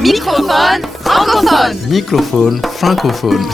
Microphone francophone. Microphone francophone.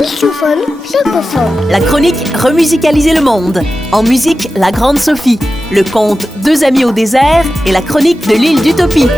Microphone francophone. La chronique Remusicaliser le monde. En musique, La Grande Sophie. Le conte Deux amis au désert et la chronique de l'île d'Utopie.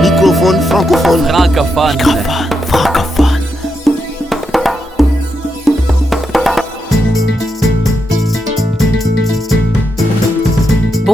Microphone francophone. Francophone. francophone.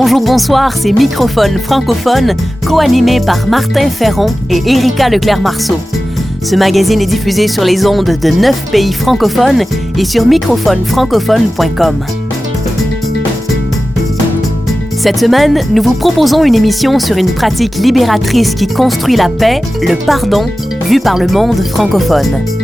Bonjour, bonsoir, c'est Microphone francophone, co-animé par Martin Ferron et Erika Leclerc-Marceau. Ce magazine est diffusé sur les ondes de 9 pays francophones et sur microphonefrancophone.com. Cette semaine, nous vous proposons une émission sur une pratique libératrice qui construit la paix, le pardon, vu par le monde francophone.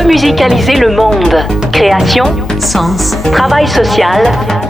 Remusicaliser le monde. Création, sens, travail social,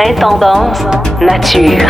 intendance, nature.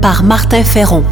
Par Martin Ferron.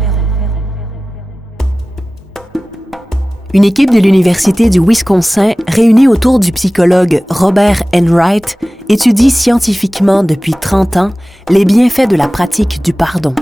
Une équipe de l'Université du Wisconsin, réunie autour du psychologue Robert Enright, étudie scientifiquement depuis 30 ans les bienfaits de la pratique du pardon.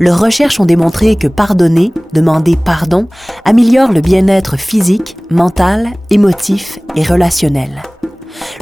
Leurs recherches ont démontré que pardonner, demander pardon, améliore le bien-être physique, mental, émotif et relationnel.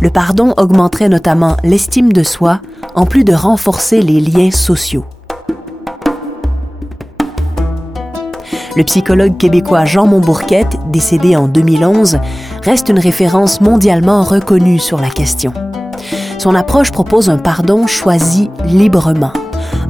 Le pardon augmenterait notamment l'estime de soi, en plus de renforcer les liens sociaux. Le psychologue québécois Jean Montbourquette, décédé en 2011, reste une référence mondialement reconnue sur la question. Son approche propose un pardon choisi librement.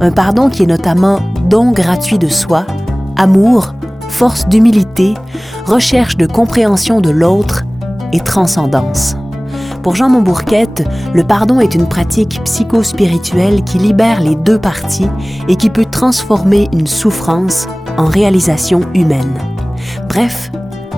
Un pardon qui est notamment don gratuit de soi, amour, force d'humilité, recherche de compréhension de l'autre et transcendance. Pour Jean Montbourquette, le pardon est une pratique psychospirituelle qui libère les deux parties et qui peut transformer une souffrance en réalisation humaine. Bref,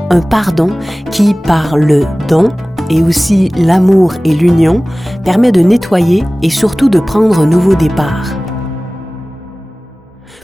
un pardon qui, par le don et aussi l'amour et l'union, permet de nettoyer et surtout de prendre un nouveau départ.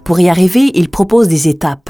Pour y arriver, il propose des étapes.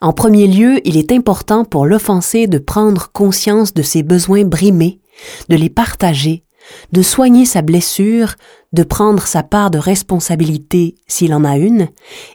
En premier lieu, il est important pour l'offensé de prendre conscience de ses besoins brimés, de les partager, de soigner sa blessure, de prendre sa part de responsabilité s'il en a une,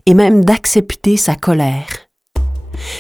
et même d'accepter sa colère.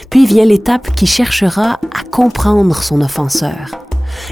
Puis vient l'étape qui cherchera à comprendre son offenseur.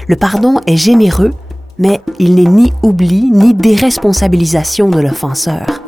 Le pardon est généreux, mais il n'est ni oubli ni déresponsabilisation de l'offenseur.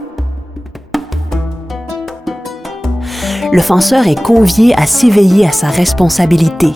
L'offenseur est convié à s'éveiller à sa responsabilité,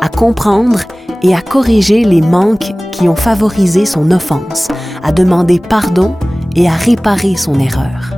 à comprendre et à corriger les manques qui ont favorisé son offense, à demander pardon et à réparer son erreur.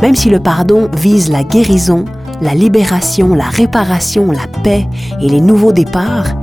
Même si le pardon vise la guérison, la libération, la réparation, la paix et les nouveaux départs,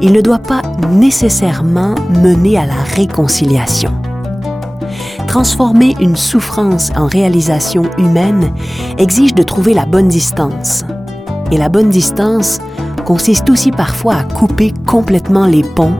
il ne doit pas nécessairement mener à la réconciliation. Transformer une souffrance en réalisation humaine exige de trouver la bonne distance. Et la bonne distance consiste aussi parfois à couper complètement les ponts,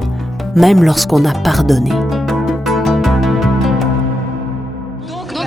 même lorsqu'on a pardonné.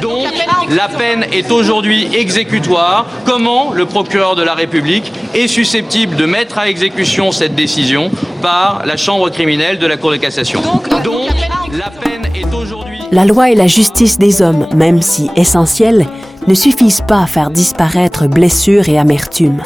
Donc, la peine est aujourd'hui exécutoire. Comment le procureur de la République est susceptible de mettre à exécution cette décision par la chambre criminelle de la Cour de cassation? Donc, la peine est aujourd'hui... La loi et la justice des hommes, même si essentielles, ne suffisent pas à faire disparaître blessures et amertume.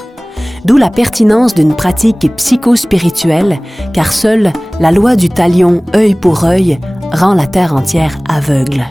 D'où la pertinence d'une pratique psychospirituelle, car seule la loi du talion œil pour œil rend la terre entière aveugle.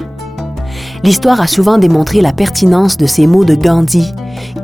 L'histoire a souvent démontré la pertinence de ces mots de Gandhi,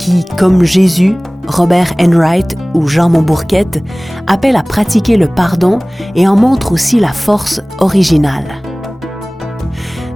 qui, comme Jésus, Robert Enright ou Jean Montbourquette, appellent à pratiquer le pardon et en montrent aussi la force originale.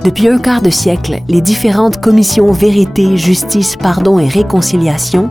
Depuis un quart de siècle, les différentes commissions vérité, justice, pardon et réconciliation,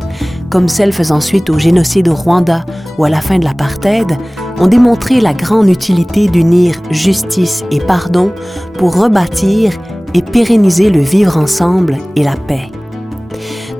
comme celles faisant suite au génocide au Rwanda ou à la fin de l'apartheid, ont démontré la grande utilité d'unir justice et pardon pour rebâtir et pérenniser le vivre ensemble et la paix.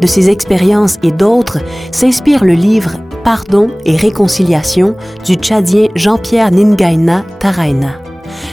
De ces expériences et d'autres s'inspire le livre Pardon et réconciliation du Tchadien Jean-Pierre Ningaina Taraina.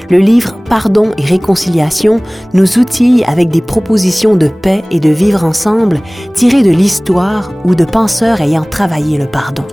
Le livre Pardon et réconciliation nous outille avec des propositions de paix et de vivre ensemble tirées de l'histoire ou de penseurs ayant travaillé le pardon.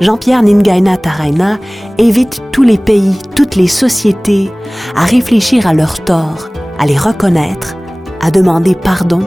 Jean-Pierre Ningaina Taraina invite tous les pays, toutes les sociétés à réfléchir à leurs torts, à les reconnaître, à demander pardon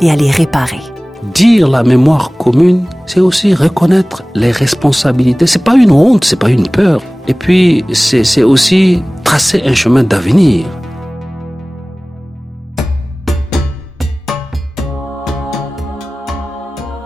et à les réparer. Dire la mémoire commune, c'est aussi reconnaître les responsabilités. C'est pas une honte, c'est pas une peur. Et puis, c'est aussi tracer un chemin d'avenir.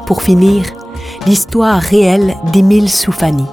Pour finir, l'histoire réelle d'Émile Soufani,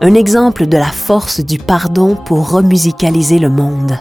un exemple de la force du pardon pour remusicaliser le monde.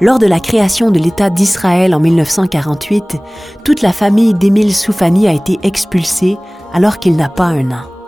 Lors de la création de l'État d'Israël en 1948, toute la famille d'Émile Soufani a été expulsée alors qu'il n'a pas un an.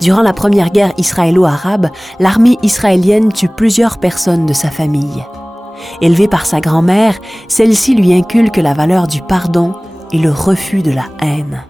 Durant la première guerre israélo-arabe, l'armée israélienne tue plusieurs personnes de sa famille. Élevé par sa grand-mère, celle-ci lui inculque la valeur du pardon et le refus de la haine.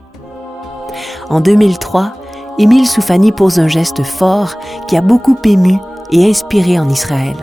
En 2003, Émile Soufani pose un geste fort qui a beaucoup ému et inspiré en Israël.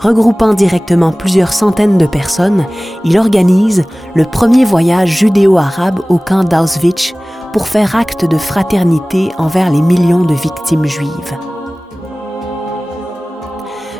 Regroupant directement plusieurs centaines de personnes, il organise le premier voyage judéo-arabe au camp d'Auschwitz pour faire acte de fraternité envers les millions de victimes juives.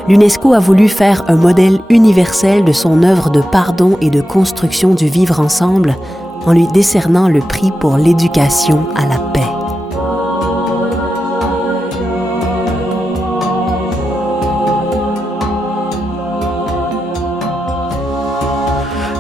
L'UNESCO a voulu faire un modèle universel de son œuvre de pardon et de construction du vivre ensemble en lui décernant le prix pour l'éducation à la paix.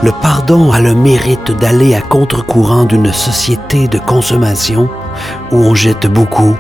Le pardon a le mérite d'aller à contre-courant d'une société de consommation où on jette beaucoup,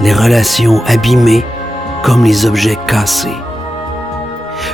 les relations abîmées comme les objets cassés.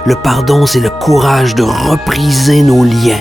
Le pardon, c'est le courage de repriser nos liens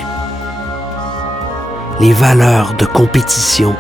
les valeurs de compétition,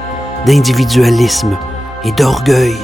d'individualisme et d'orgueil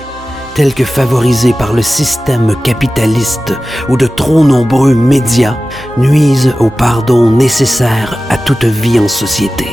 telles que favorisées par le système capitaliste ou de trop nombreux médias nuisent au pardon nécessaire à toute vie en société.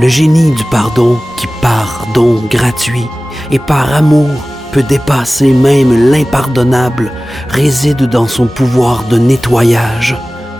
Le génie du pardon qui par don gratuit et par amour peut dépasser même l'impardonnable réside dans son pouvoir de nettoyage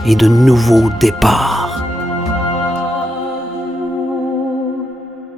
et de nouveau départ.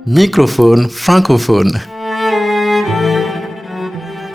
Microphone francophone.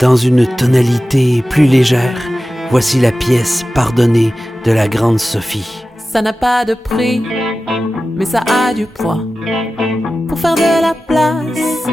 Dans une tonalité plus légère, voici la pièce pardonnée de la grande Sophie. Ça n'a pas de prix, mais ça a du poids. Pour faire de la place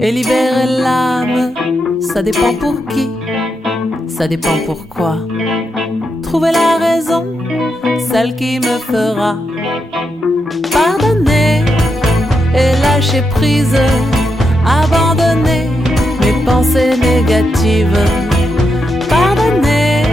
et libérer l'âme, ça dépend pour qui, ça dépend pourquoi. Trouver la raison, celle qui me fera pardonner et lâcher prise, abandonner pensées négatives, pardonner,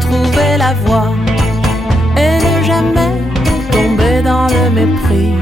trouver la voie et ne jamais tomber dans le mépris,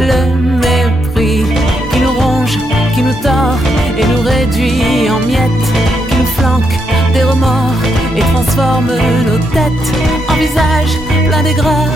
le mépris qui nous ronge, qui nous tord et nous réduit en miettes, qui nous flanque des remords et transforme nos têtes en visages pleins d'aigreur,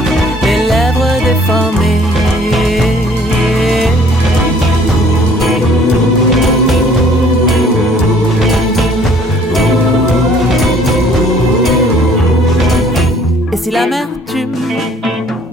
les lèvres déformées.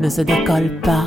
Ne se décolle pas,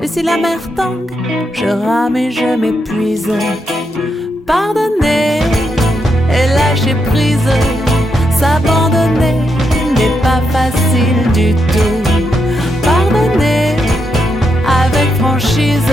et si la mer tangue, je rame et je m'épuise. Pardonner et lâcher prise, s'abandonner n'est pas facile du tout. Pardonner avec franchise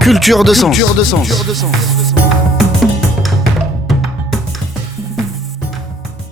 Culture de sens.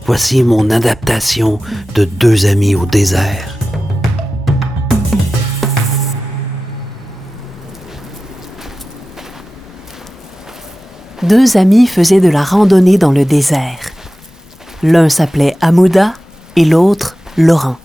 Voici mon adaptation de Deux amis au désert. Deux amis faisaient de la randonnée dans le désert. L'un s'appelait Amouda et l'autre Laurent.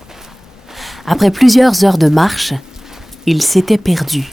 Après plusieurs heures de marche, ils s'étaient perdus.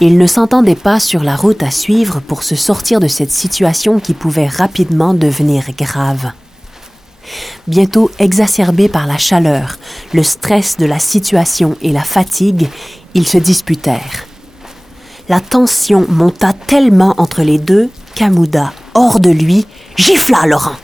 Ils ne s'entendaient pas sur la route à suivre pour se sortir de cette situation qui pouvait rapidement devenir grave. Bientôt exacerbés par la chaleur, le stress de la situation et la fatigue, ils se disputèrent. La tension monta tellement entre les deux qu'Amouda, hors de lui, gifla Laurent.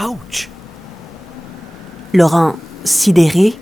Ouch! Laurent, sidéré,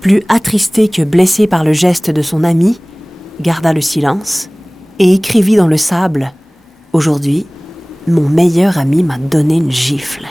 plus attristé que blessé par le geste de son ami, garda le silence et écrivit dans le sable Aujourd'hui, mon meilleur ami m'a donné une gifle.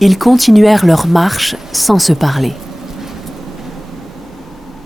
Ils continuèrent leur marche sans se parler.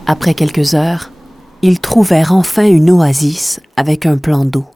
Après quelques heures, ils trouvèrent enfin une oasis avec un plan d'eau.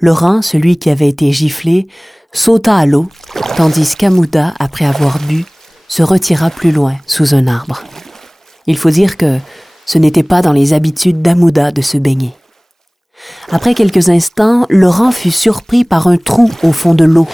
Laurent, celui qui avait été giflé, sauta à l'eau, tandis qu'Amouda, après avoir bu, se retira plus loin sous un arbre. Il faut dire que ce n'était pas dans les habitudes d'Amouda de se baigner. Après quelques instants, Laurent fut surpris par un trou au fond de l'eau,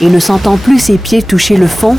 et ne sentant plus ses pieds toucher le fond,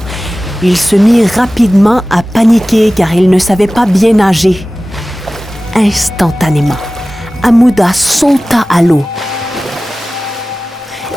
il se mit rapidement à paniquer car il ne savait pas bien nager. Instantanément, Amouda sauta à l'eau.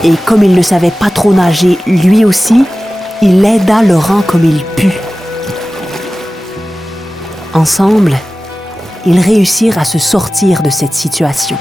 Et comme il ne savait pas trop nager lui aussi, il aida Laurent comme il put. Ensemble, ils réussirent à se sortir de cette situation.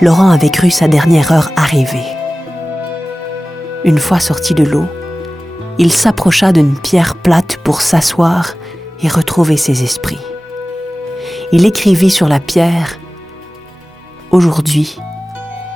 Laurent avait cru sa dernière heure arriver. Une fois sorti de l'eau, il s'approcha d'une pierre plate pour s'asseoir et retrouver ses esprits. Il écrivit sur la pierre Aujourd'hui,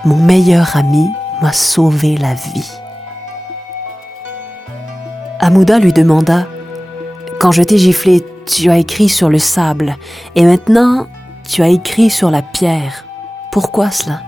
mon meilleur ami m'a sauvé la vie. Amouda lui demanda Quand je t'ai giflé, tu as écrit sur le sable, et maintenant tu as écrit sur la pierre. Pourquoi cela?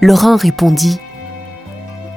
Laurent répondit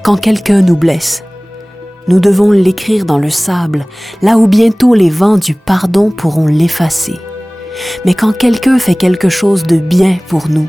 Quand quelqu'un nous blesse, nous devons l'écrire dans le sable, là où bientôt les vents du pardon pourront l'effacer. Mais quand quelqu'un fait quelque chose de bien pour nous,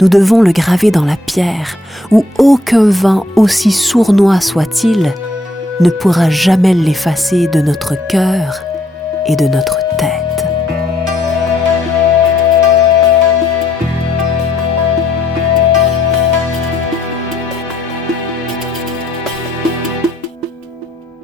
nous devons le graver dans la pierre, où aucun vent, aussi sournois soit-il, ne pourra jamais l'effacer de notre cœur et de notre tête.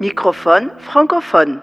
Microphone francophone.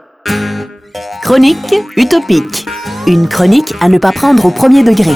Chronique utopique. Une chronique à ne pas prendre au premier degré.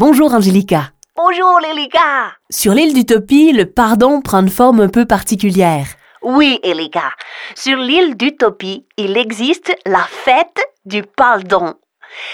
Bonjour Angélica. Bonjour Lélika. Sur l'île d'Utopie, le pardon prend une forme un peu particulière. Oui, Elika. Sur l'île d'Utopie, il existe la fête du pardon.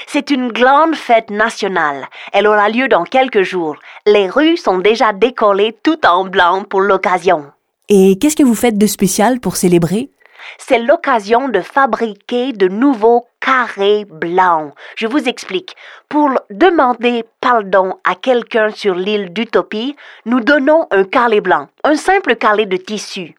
C'est une grande fête nationale. Elle aura lieu dans quelques jours. Les rues sont déjà décollées tout en blanc pour l'occasion. Et qu'est-ce que vous faites de spécial pour célébrer? C'est l'occasion de fabriquer de nouveaux carrés blancs. Je vous explique. Pour demander pardon à quelqu'un sur l'île d'Utopie, nous donnons un carré blanc, un simple carré de tissu.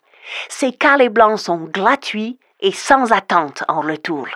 Ces carrés blancs sont gratuits et sans attente en retour.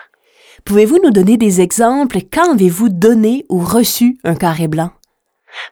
Pouvez-vous nous donner des exemples? Quand avez-vous donné ou reçu un carré blanc?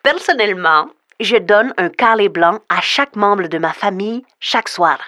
Personnellement, je donne un carré blanc à chaque membre de ma famille chaque soir.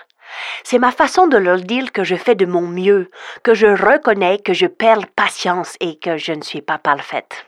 C'est ma façon de leur dire que je fais de mon mieux, que je reconnais que je perds patience et que je ne suis pas parfaite.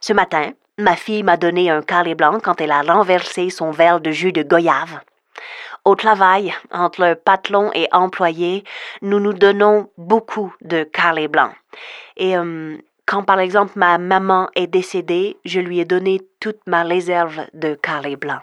Ce matin, ma fille m'a donné un carré blanc quand elle a renversé son verre de jus de goyave. Au travail, entre patron et employé, nous nous donnons beaucoup de carrés blancs. Et euh, quand par exemple ma maman est décédée, je lui ai donné toute ma réserve de carrés blancs.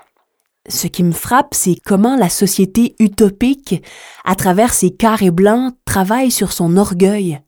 Ce qui me frappe, c'est comment la société utopique, à travers ses carrés blancs, travaille sur son orgueil.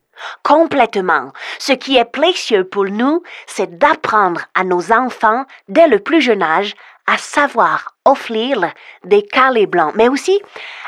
Complètement. Ce qui est précieux pour nous, c'est d'apprendre à nos enfants, dès le plus jeune âge, à savoir offrir des carrés blancs, mais aussi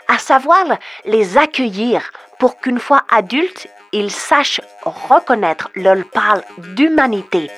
à savoir les accueillir pour qu'une fois adultes, ils sachent reconnaître leur part d'humanité.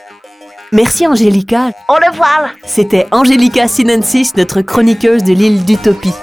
Merci Angélica. Au revoir. C'était Angélica Sinensis, notre chroniqueuse de l'île d'Utopie.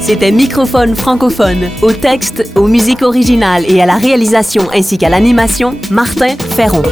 C'était Microphone francophone, au texte, aux musiques originales et à la réalisation ainsi qu'à l'animation, Martin Ferron.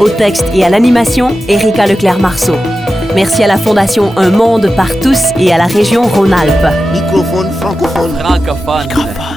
Au texte et à l'animation, Erika Leclerc-Marceau. Merci à la Fondation Un Monde par tous et à la région Rhône-Alpes. Microphone francophone. Francophone.